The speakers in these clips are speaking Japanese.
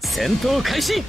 戦闘開始。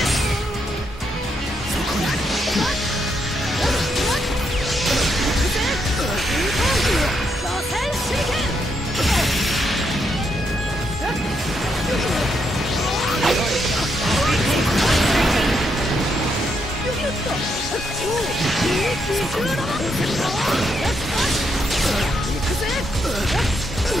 俺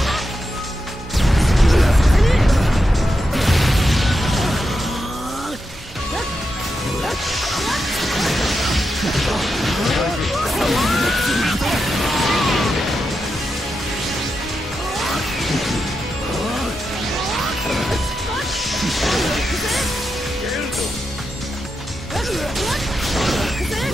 は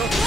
ほか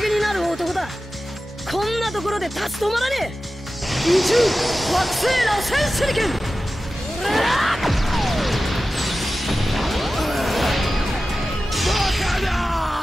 げになる男だ。こんなところで立ち止まらねえ。宇宙惑星螺旋手裏剣。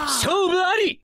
勝負あり。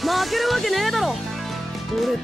負けるわけねえだろ。俺って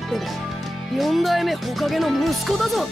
四代目ほかげの息子だぞ。